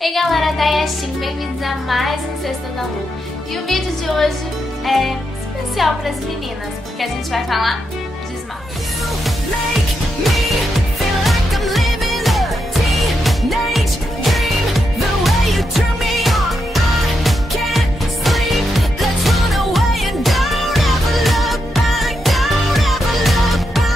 Ei galera da Yashin, bem-vindos a mais um Sexto da Lu. E o vídeo de hoje é especial para as meninas, porque a gente vai falar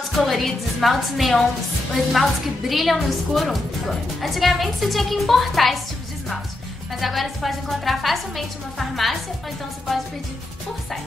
Esmaltes coloridos, esmaltes neons, ou esmaltes que brilham no escuro? Antigamente você tinha que importar esse tipo de esmalte, mas agora você pode encontrar facilmente uma farmácia ou então você pode pedir por site.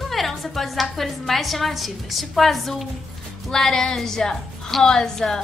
No verão você pode usar cores mais chamativas, tipo azul, laranja, rosa,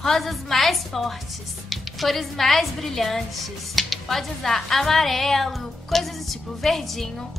rosas mais fortes cores mais brilhantes. Pode usar amarelo, coisas do tipo verdinho.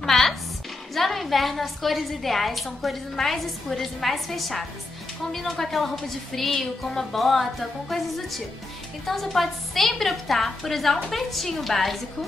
Mas, já no inverno, as cores ideais são cores mais escuras e mais fechadas. Combinam com aquela roupa de frio, com uma bota, com coisas do tipo. Então você pode sempre optar por usar um pretinho básico.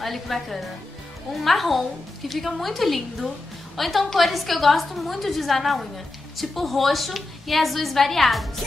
Olha que bacana. Um marrom, que fica muito lindo. Ou então cores que eu gosto muito de usar na unha, tipo roxo e azuis variados.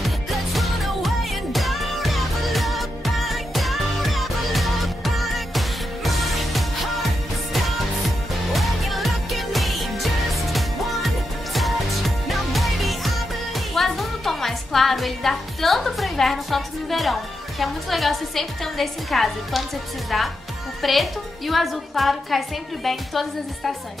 Mais claro, ele dá tanto pro inverno quanto no verão, que é muito legal você sempre ter um desse em casa. E quando você precisar, o preto e o azul claro cai sempre bem em todas as estações.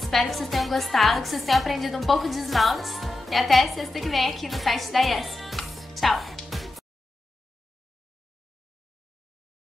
espero que vocês tenham gostado, que vocês tenham aprendido um pouco de esmaltes. E até sexta que vem aqui no site da Yes.